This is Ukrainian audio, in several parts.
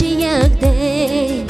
наче як день,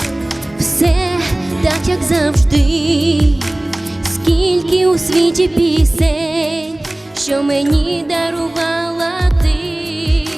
все так, як завжди, скільки у світі пісень, що мені дарувала ти,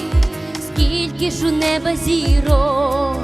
скільки ж у неба зірок,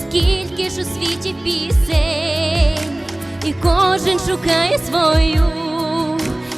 скільки ж у світі пісень, і кожен шукає свою,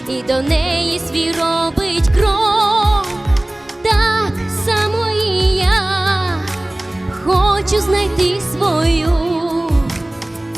і до неї свій робить крок. Хочу знайти свою.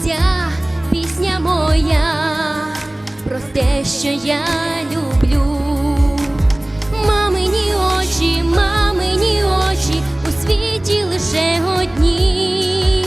Ця пісня моя про те, що я люблю. Мамині очі, мамині очі, у світі лише одні.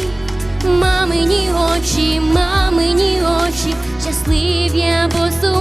Мамині очі, мамині очі, щасливі або сумні.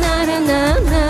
На на на на.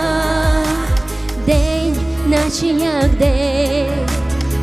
День, наче як день,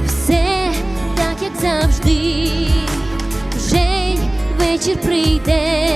все так, як завжди. Вже й вечір прийде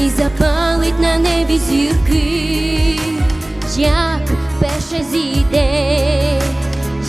і запалить на небі зірки, як перша зійде,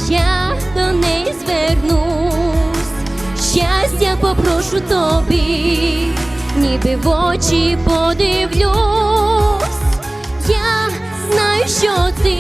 я до неї звернусь, щастя попрошу тобі, ніби в очі подивлюсь. Я знаю, що ти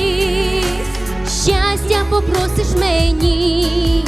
щастя попросиш мені.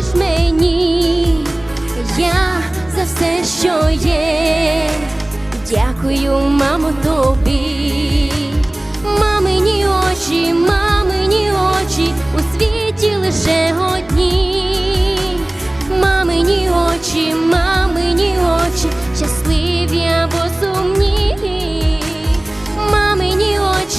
Попросиш мені. Я за все, що є. Дякую, мамо, тобі. Мамині очі, мамині очі, у світі лише одні. Мамині очі,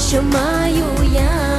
什么优雅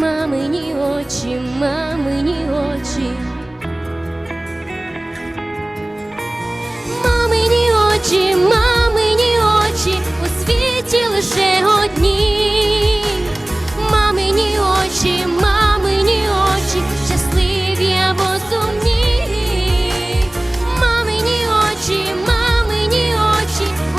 мамині очі, мамині очі.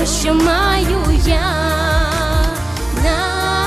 того, що маю я. На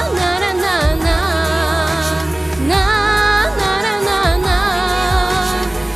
на на на на на на на на на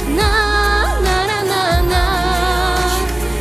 на на на на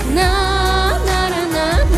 на на на на